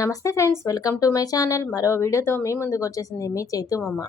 నమస్తే friends welcome to my channel. మరో వీడియోతో మీ ముందుకు వచ్చేసింది మీ చైతుమమ్మ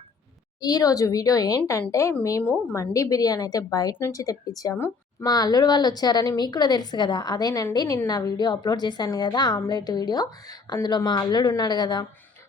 ఈరోజు వీడియో ఏంటంటే మేము మండి బిర్యానీ అయితే బయట నుంచి తెప్పించాము. మా అల్లుడు వాళ్ళు వచ్చారని మీకు కూడా తెలుసు కదా. అదేనండి నిన్న వీడియో అప్లోడ్ చేశాను కదా ఆమ్లెట్ వీడియో. అందులో మా అల్లుడు ఉన్నాడు కదా.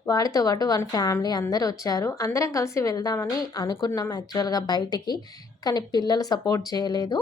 వాడితో పాటు వాళ్ళ ఫ్యామిలీ అందరూ వచ్చారు. అందరం కలిసి వెళ్దామని అనుకున్నాం యాక్చువల్గా బయటికి కానీ పిల్లలు సపోర్ట్ చేయలేదు.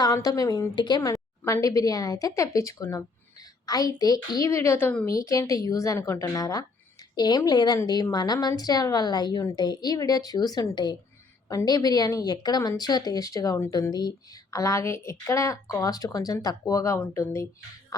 దాంతో మేము ఇంటికే మండి బిర్యానీ అయితే తెప్పించుకున్నాం. అయితే ఈ వీడియోతో మీకేంటి యూజ్ అనుకుంటున్నారా? ఏం లేదండి. మన మంచిర్యాల వల్ల అయి ఉంటే ఈ వీడియో చూసుంటే వండే బిర్యానీ ఎక్కడ మంచిగా టేస్ట్గా ఉంటుంది అలాగే ఎక్కడ కాస్ట్ కొంచెం తక్కువగా ఉంటుంది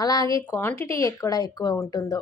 అలాగే క్వాంటిటీ ఎక్కడ ఎక్కువ ఉంటుందో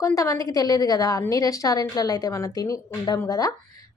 కొంతమందికి తెలియదు కదా. అన్ని రెస్టారెంట్లలో అయితే మనం తిని ఉండం కదా.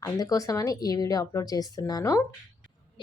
అందుకోసమని ఈ వీడియో అప్లోడ్ చేస్తున్నాను.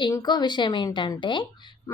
ఇంకో విషయం ఏంటంటే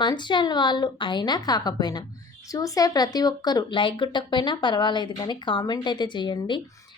మంచిర్యాల వాళ్ళు అయినా కాకపోయినా చూసే ప్రతి ఒక్కరు లైక్ గుట్టకపోయినా పర్వాలేదు కానీ కామెంట్ అయితే చేయండి.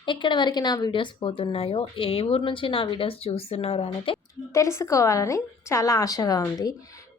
ఎక్కడి వరకు నా వీడియోస్ పోతున్నాయో ఏ ఊరు నుంచి నా వీడియోస్ చూస్తున్నారో అనేది తెలుసుకోవాలని చాలా ఆశగా ఉంది.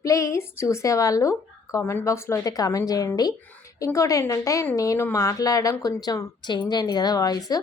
ప్లీజ్ చూసేవాళ్ళు కామెంట్ బాక్స్లో అయితే కామెంట్ చేయండి. ఇంకోటి ఏంటంటే నేను మాట్లాడడం కొంచెం చేంజ్ అయింది కదా వాయిస్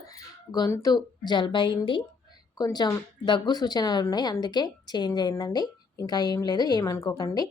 గొంతు జలుబయింది కొంచెం దగ్గు సూచనలు ఉన్నాయి అందుకే చేంజ్ అయిందండి. ఇంకా ఏం లేదు ఏమనుకోకండి.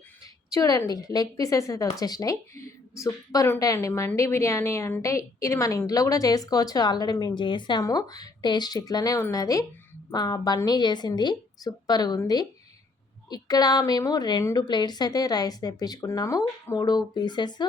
చూడండి లెగ్ పీసెస్ అయితే వచ్చేసినాయి. సూపర్ ఉంటాయండి. మండి బిర్యానీ అంటే ఇది మన ఇంట్లో కూడా చేసుకోవచ్చు. ఆల్రెడీ మేము చేసాము. టేస్ట్ ఇట్లనే ఉన్నది. మా బన్నీ చేసింది. సూపర్గా ఉంది. ఇక్కడ మేము రెండు ప్లేట్స్ అయితే రైస్ తెప్పించుకున్నాము. మూడు పీసెస్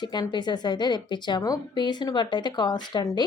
చికెన్ పీసెస్ అయితే తెప్పించాము. పీస్ని బట్టి అయితే కాస్ట్ అండి.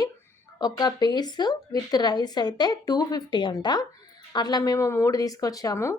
ఒక పీస్ విత్ రైస్ అయితే టూ ఫిఫ్టీ అంట. అట్లా మేము మూడు తీసుకొచ్చాము.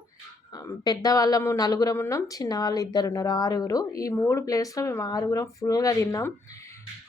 పెద్దవాళ్ళము నలుగురం ఉన్నాం చిన్నవాళ్ళు ఇద్దరు ఉన్నారు ఆరుగురు. ఈ మూడు ప్లేట్స్లో మేము ఆరుగురం ఫుల్గా తిన్నాం.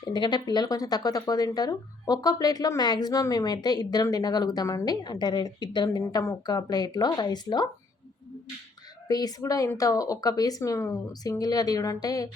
ఎందుకంటే పిల్లలు కొంచెం తక్కువ తక్కువ తింటారు. ఒక్క ప్లేట్లో మ్యాక్సిమం మేమైతే ఇద్దరం తినగలుగుతామండి. అంటే ఇద్దరం తింటాం ఒక్క ప్లేట్లో రైస్లో. పీస్ కూడా ఇంత ఒక్క పీస్ మేము సింగిల్గా తీయడంటే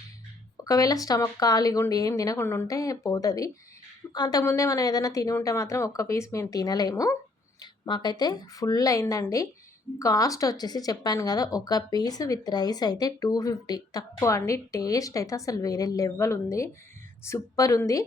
ఒకవేళ స్టమక్ ఖాళీగా ఉండి ఏం తినకుండా ఉంటే పోతుంది. అంతకుముందే మనం ఏదైనా తిని ఉంటే మాత్రం ఒక్క పీస్ మేము తినలేము. మాకైతే ఫుల్ అయిందండి. కాస్ట్ వచ్చేసి చెప్పాను కదా ఒక పీస్ విత్ రైస్ అయితే టూ ఫిఫ్టీ. తక్కువ అండి టేస్ట్ అయితే అసలు వేరే లెవెల్ ఉంది. సూపర్ ఉంది.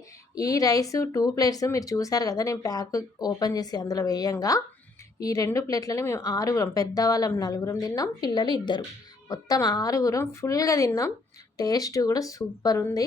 ఈ రైస్ టూ ప్లేట్స్ మీరు చూసారు కదా నేను ప్యాక్ ఓపెన్ చేసి అందులో వేయంగా. ఈ రెండు ప్లేట్లని మేము ఆరుగురం పెద్దవాళ్ళం నలుగురం తిన్నాం పిల్లలు ఇద్దరు. మొత్తం ఆరుగురం ఫుల్గా తిన్నాం. టేస్ట్ కూడా సూపర్ ఉంది.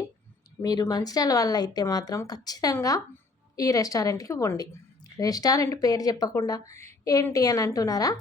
మీరు మంచిర్యాల వాళ్ళు అయితే మాత్రం ఖచ్చితంగా ఈ రెస్టారెంట్కి వండి రెస్టారెంట్ పేరు చెప్పకుండా ఏంటి అని అంటున్నారా?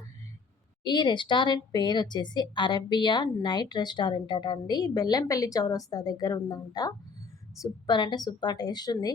ఈ రెస్టారెంట్ పేరు వచ్చేసి అరబియా నైట్ రెస్టారెంట్ అట అండి బెల్లంపల్లి చౌరస్తా దగ్గర ఉందంట. సూపర్ అంటే సూపర్ టేస్ట్ ఉంది.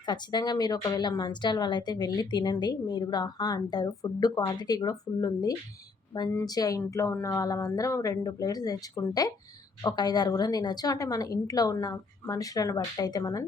ఖచ్చితంగా మీరు ఒకవేళ మంచిర్యాల వాళ్ళైతే వెళ్ళి తినండి. మీరు కూడా ఆహా అంటారు. ఫుడ్ క్వాంటిటీ కూడా ఫుల్ ఉంది. మంచిగా ఇంట్లో ఉన్న వాళ్ళమందరం రెండు ప్లేట్స్ తెచ్చుకుంటే ఒక ఐదు ఆరుగురం తినొచ్చు. అంటే మన ఇంట్లో ఉన్న మనుషులను బట్టి అయితే మనం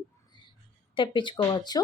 తెప్పించుకోవచ్చు.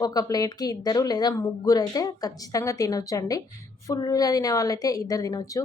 ఒక ప్లేట్కి ఇద్దరు లేదా ముగ్గురు అయితే ఖచ్చితంగా తినొచ్చు అండి ఫుల్గా తినే వాళ్ళైతే ఇద్దరు తినొచ్చు.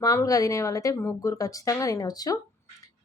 మామూలుగా తినే వాళ్ళైతే ముగ్గురు ఖచ్చితంగా తినవచ్చు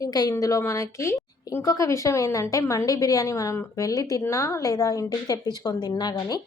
ఇంకా ఇందులో మనకి ఇంకొక విషయం ఏంటంటే మండి బిర్యానీ మనం వెళ్ళి తిన్నా లేదా ఇంటికి తెప్పించుకొని తిన్నా కానీ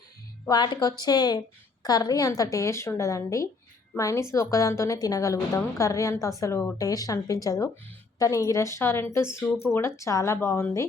వాటికి వచ్చే కర్రీ అంత టేస్ట్ ఉండదండి. మైనస్ ఒక్కదాంతోనే తినగలుగుతాం. కర్రీ అంత అసలు టేస్ట్ అనిపించదు. కానీ ఈ రెస్టారెంట్ సూప్ కూడా చాలా బాగుంది.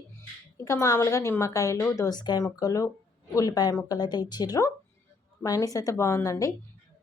ఇంకా మామూలుగా నిమ్మకాయలు దోసకాయ ముక్కలు ఉల్లిపాయ ముక్కలు అయితే ఇచ్చిర్రు. మైనీస్ అయితే బాగుందండి.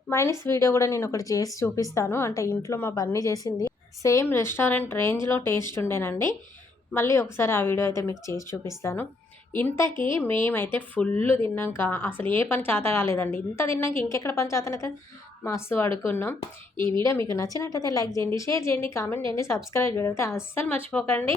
మైనీస్ వీడియో కూడా నేను ఒకటి చేసి చూపిస్తాను. అంటే ఇంట్లో మా బన్నీ చేసింది. సేమ్ రెస్టారెంట్ రేంజ్లో టేస్ట్ ఉండేనండి. మళ్ళీ ఒకసారి ఆ వీడియో అయితే మీకు చేసి చూపిస్తాను. ఇంతకీ మేమైతే ఫుల్ తిన్నాక అసలు ఏ పని చేత కాలేదండి. ఇంత తిన్నాక ఇంకెక్కడ పని చేతనైతే మస్తు అడుకున్నాం ఈ వీడియో మీకు నచ్చినట్టయితే లైక్ చేయండి షేర్ చేయండి కామెంట్ చేయండి సబ్స్క్రైబ్ చేయడం అస్సలు మర్చిపోకండి.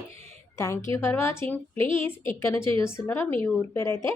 Thank you for watching. Please ఎక్కడి నుంచి చూస్తున్నారో మీ ఊరి పేరు అయితే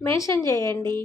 మెన్షన్ చేయండి.